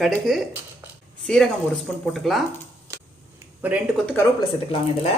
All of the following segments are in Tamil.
கடுகு சீரகம் ஒரு ஸ்பூன் போட்டுக்கலாம். ஒரு ரெண்டு கொத்து கருவேப்பிலை சேர்த்துக்கலாங்க இதில்.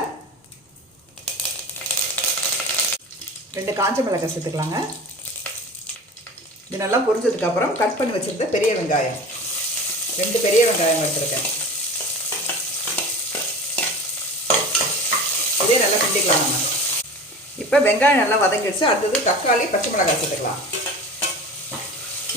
ரெண்டு காஞ்ச மிளகாய் சேர்த்துக்கலாங்க. இது நல்லா பொரிஞ்சதுக்கப்புறம் கட் பண்ணி வச்சுருந்த பெரிய வெங்காயம். ரெண்டு பெரிய வெங்காயம் எடுத்துருக்கேன். இதே நல்லா கிண்டிக்கலாம் நம்ம. இப்போ வெங்காயம் நல்லா வதங்கிடுச்சு. அடுத்தது தக்காளி பச்சை மிளகாய் சேர்த்துக்கலாம்.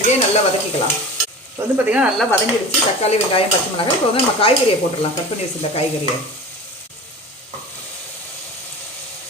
இதே நல்லா வதக்கிக்கலாம். இப்போ வந்து பார்த்திங்கன்னா நல்லா வதங்கிடுச்சு. தக்காளி வெங்காயம் பச்சை மிளகாய். இப்போ வந்து நம்ம காய்கறியை போட்டுடலாம். கட் பண்ணி வச்சுருந்த காய்கறியை.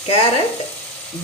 கேரட்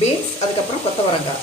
பீன்ஸ் அதுக்கப்புறம் கொத்தவரங்காய்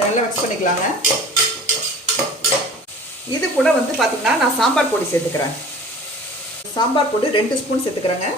நல்லா மிக்ஸ் பண்ணிக்கலாங்க. இது கூட வந்து பார்த்திங்கன்னா நான் சாம்பார் பொடி சேர்த்துக்கிறேன். சாம்பார் பொடி ரெண்டு ஸ்பூன் சேர்த்துக்கிறேங்க.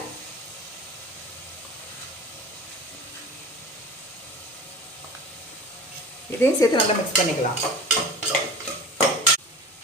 இதையும் சேர்த்து நல்லா மிக்ஸ் பண்ணிக்கலாம்.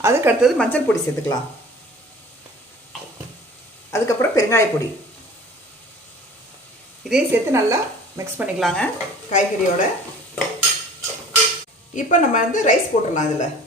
அதுக்கு அடுத்தது மஞ்சள் பொடி சேர்த்துக்கலாம். அதுக்கப்புறம் பெருங்காய பொடி. இதையும் சேர்த்து நல்லா மிக்ஸ் பண்ணிக்கலாங்க காய்கறியோட. இப்போ நம்ம வந்து ரைஸ் போட்டுடலாம் இதில்.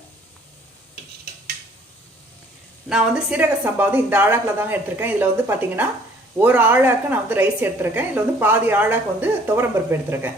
நான் வந்து சீரக சம்பா வந்து இந்த ஆழாக்கில் தாங்க எடுத்திருக்கேன். இதில் வந்து பார்த்தீங்கன்னா ஒரு ஆழாக்கு நான் வந்து ரைஸ் எடுத்திருக்கேன். இதில் வந்து பாதி ஆழாக்கு வந்து துவரம்பருப்பு எடுத்திருக்கேன்.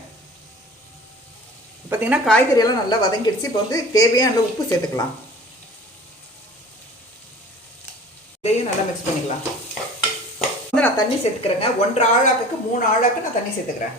பார்த்தீங்கன்னா காய்கறியெல்லாம் நல்லா வதங்கிடுச்சு. இப்போ வந்து தேவையான உப்பு சேர்த்துக்கலாம். இதையும் நல்லா மிக்ஸ் பண்ணிக்கலாம். வந்து நான் தண்ணி சேர்த்துக்கிறேங்க. ஒன்றரை ஆழாக்குக்கு மூணு ஆழாக்கு நான் தண்ணி சேர்த்துக்கிறேன்.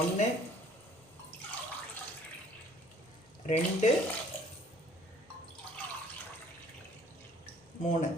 ஒன்று ரெண்டு மூணு.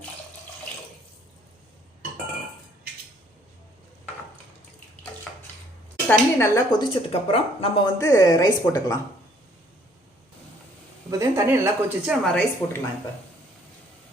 தண்ணி நல்லா கொதிச்சதுக்கப்புறம் நம்ம வந்து ரைஸ் போட்டுக்கலாம். இப்போ தண்ணி நல்லா கொதிச்சு நம்ம ரைஸ் போட்டுக்கலாம் இப்போ.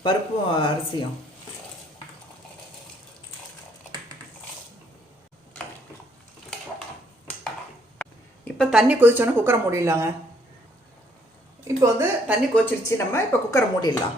பருப்பும் அரிசியும். இப்போ தண்ணி கொதிச்சோன்னே குக்கரை மூடிடலாங்க. இப்போ வந்து தண்ணி கொதிச்சிருச்சு நம்ம இப்போ குக்கரை மூடிடலாம்.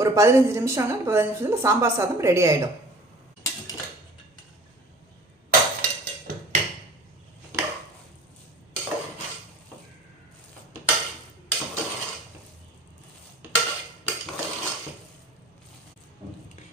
ஒரு பதினஞ்சு நிமிஷங்க பதினஞ்சு நிமிஷத்தில் சாம்பார் சாதம் ரெடி ஆகிடும்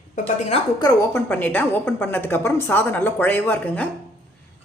இப்போ பார்த்தீங்கன்னா குக்கரை ஓப்பன் பண்ணிட்டேன். ஓப்பன் பண்ணதுக்கப்புறம் சாதம் நல்லா குழைவாக இருக்குங்க.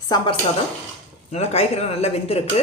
சாம்பார் சாதம். நல்லா காய்கறிலாம் நல்லா வெந்திருக்கு.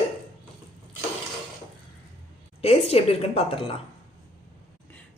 டேஸ்ட் எப்படி இருக்குன்னு பார்த்துடலாம்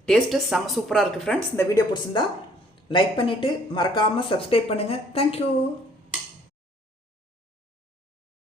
டேஸ்ட்டு செம்ம சூப்பராக இருக்குது ஃப்ரெண்ட்ஸ் இந்த வீடியோ பிடிச்சிருந்தா லைக் பண்ணிவிட்டு மறக்காமல் சப்ஸ்கிரைப் பண்ணுங்கள் தேங்க்யூ